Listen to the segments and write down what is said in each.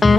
Girl,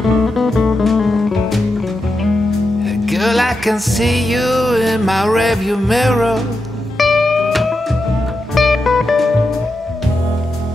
I can see you in my rearview mirror.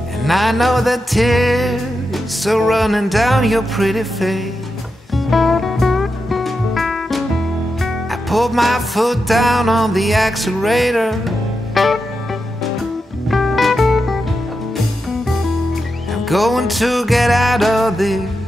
And I know that tears are running down your pretty face. I put my foot down on the accelerator. I'm going to get out of this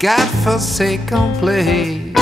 godforsaken place.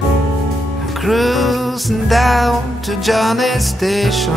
I'm cruising down to Johnny's station.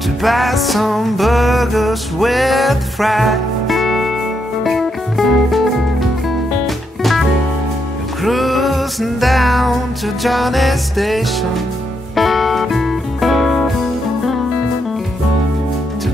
to buy some burgers with fries. I'm cruising down to Johnny's station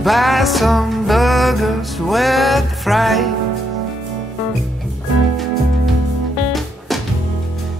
buy some burgers with fries.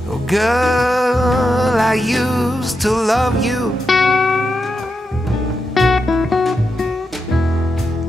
Oh, girl, I used to love you.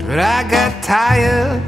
But I got tired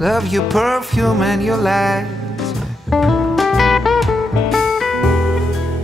of your perfume and your lies.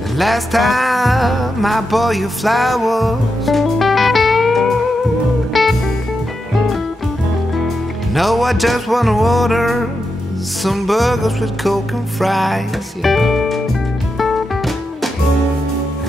The last time I bought you flowers. I just wanna order some burgers with coke and fries. Yeah.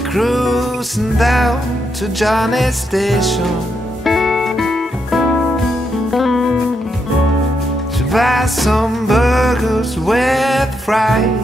Cruising down to Johnny's station. to buy some burgers with fries.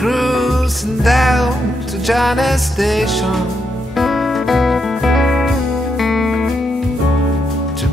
Cruising down to Johnny's station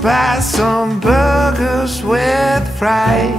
buy some burgers with fries.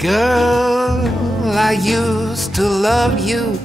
Girl, I used to love you.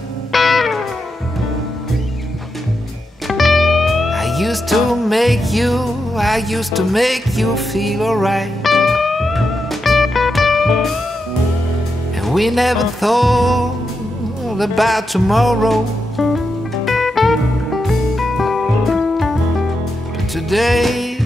Used to make you, I used to make you feel alright. And we never thought about tomorrow. But today,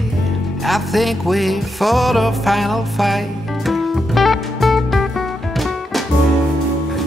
I think we fought a final fight.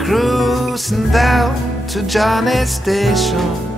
cruising down to Johnny's station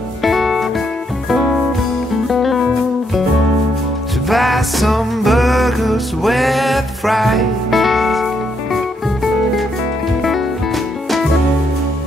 buy some burgers with fries.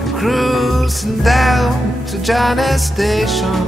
I'm cruising down to Johnny's station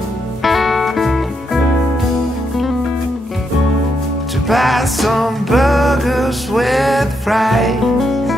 to buy some burgers with fries.